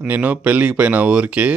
నేను పెళ్ళికి పోయిన ఊరికి.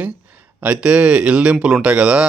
అయితే ఇల్లింపులు ఉంటాయి కదా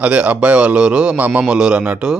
అదే అబ్బాయి వాళ్ళ ఊరు మా అమ్మమ్మ వాళ్ళ ఊరు అన్నట్టు.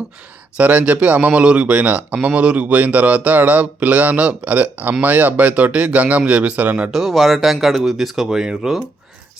సరే అని చెప్పి అమ్మమ్మ వాళ్ళ ఊరికి పోయిన. అమ్మమ్మ వాళ్ళ ఊరికి పోయిన తర్వాత ఆడ పిల్లగాను అదే అమ్మాయి అబ్బాయి తోటి గంగమ్మ చేపిస్తారు అన్నట్టు. వాటర్ ట్యాంక్ కాడికి తీసుకుపోయిండ్రు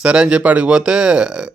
సరే అని చెప్పి అడిగిపోతే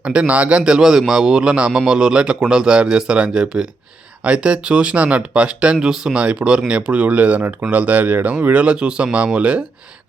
అంటే నాకు కానీ తెలియదు మా ఊర్లో నా అమ్మమ్మ వాళ్ళ ఊర్లో ఇట్లా కుండలు తయారు చేస్తారని చెప్పి. అయితే చూసిన అన్నట్టు ఫస్ట్ టైం చూస్తున్నా ఇప్పటివరకు నేను ఎప్పుడు చూడలేదు అన్నట్టు కుండలు తయారు చేయడం. వీడియోలో చూస్తాం మామూలే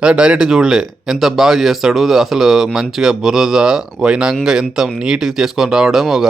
కానీ డైరెక్ట్ చూడలే. ఎంత బాగా చేస్తాడు అసలు మంచిగా బురద వైనంగా ఎంత నీట్గా చేసుకొని రావడం ఒక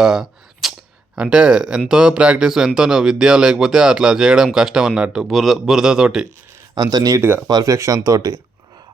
అంటే ఎంతో ప్రాక్టీస్ ఎంతో విద్య లేకపోతే అట్లా చేయడం కష్టం అన్నట్టు బురద బురదతోటి అంత నీట్గా పర్ఫెక్షన్ తోటి.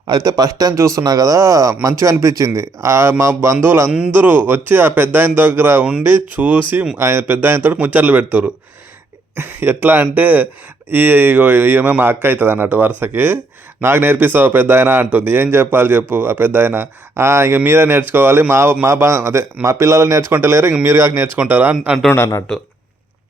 అయితే ఫస్ట్ టైం చూస్తున్నా కదా మంచిగా అనిపించింది. మా బంధువులు అందరూ వచ్చి ఆ పెద్ద ఆయన దగ్గర ఉండి చూసి ఆయన పెద్ద ఆయనతో ముచ్చట్లు పెడతారు ఎట్లా అంటే ఈ ఇగో ఈమె మా అక్క అవుతుంది అన్నట్టు వరుసకి. నాకు నేర్పిస్తావు పెద్ద ఆయన అంటుంది. ఏం చెప్పాలి చెప్పు ఆ పెద్ద ఆయన ఇంక మీరే నేర్చుకోవాలి. మా మా బా అదే మా పిల్లలు నేర్చుకుంటలేరు ఇంక మీరు కాక నేర్చుకుంటారా? అంటుండ అన్నట్టు.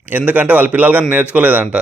ఎందుకంటే వాళ్ళ పిల్లలు కానీ నేర్చుకోలేదంట.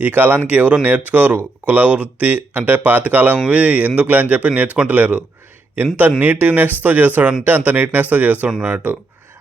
ఈ కాలానికి ఎవరు నేర్చుకోరు. కుల వృత్తి అంటే పాతకాలంవి ఎందుకులే అని చెప్పి నేర్చుకుంటలేరు. ఎంత నీట్నెస్తో చేస్తాడంటే అంత నీట్నెస్తో చేస్తున్నాడు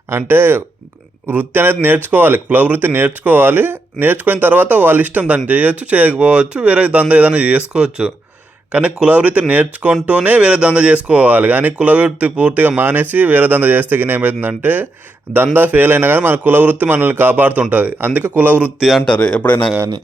అంటే వృత్తి అనేది నేర్చుకోవాలి. కుల వృత్తి నేర్చుకోవాలి. నేర్చుకున్న తర్వాత వాళ్ళ ఇష్టం దాన్ని చేయొచ్చు చేయకపోవచ్చు వేరే దంద ఏదైనా చేసుకోవచ్చు. కానీ కుల వృత్తి నేర్చుకుంటూనే వేరే దంద చేసుకోవాలి. కానీ కుల వృత్తి పూర్తిగా మానేసి వేరే దంద చేస్తే గిన ఏమవుతుందంటే ఫెయిల్ అయినా కానీ మన కుల వృత్తి మనల్ని కాపాడుతుంటుంది. అందుకే కుల వృత్తి అంటారు ఎప్పుడైనా కానీ.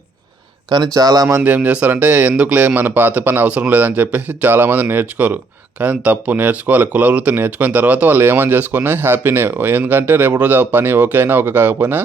కానీ చాలామంది ఏం చేస్తారంటే ఎందుకులే మన పాత పని అవసరం లేదని చెప్పేసి చాలామంది నేర్చుకోరు. కానీ తప్పు నేర్చుకోవాలి. కుల వృత్తి నేర్చుకున్న తర్వాత వాళ్ళు ఏమని చేసుకున్నా హ్యాపీనే. ఎందుకంటే రేపు రోజు ఆ పని ఓకే అయినా ఓకే కాకపోయినా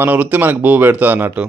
మన వృత్తి మనకు భూ పెడుతుంది అన్నట్టు.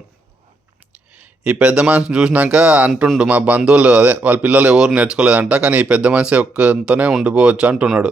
ఈ పెద్ద మనిషిని చూసినాక అంటుండు మా బంధువులు అదే వాళ్ళ పిల్లలు ఎవరు నేర్చుకోలేదంట కానీ ఈ పెద్ద మనిషి ఒక్కతోనే ఉండిపోవచ్చు అంటున్నాడు.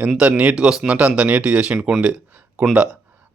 ఎంత నీట్గా వస్తుందంటే అంత నీట్గా చేసిండు కుండి కుండ.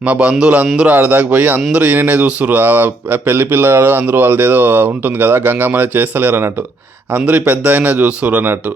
మా బంధువులు అందరూ ఆడదాకా పోయి అందరూ ఈయననే చూస్తుర్రు. ఆ పెళ్ళి పిల్లలు అందరూ వాళ్ళది ఏదో ఉంటుంది కదా గంగమ్మనే చేస్తలేరు అన్నట్టు. అందరూ ఈ పెద్ద అయినా చూస్తుర్రు అన్నట్టు.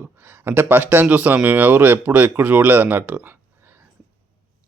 అంటే ఫస్ట్ టైం చూస్తున్నాం మేము ఎవరు ఎప్పుడు ఎక్కడ చూడలేదు అన్నట్టు.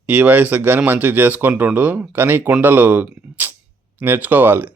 ఈ వయసుకి కానీ మంచిగా చేసుకుంటుండు కానీ ఈ కుండలు నేర్చుకోవాలి.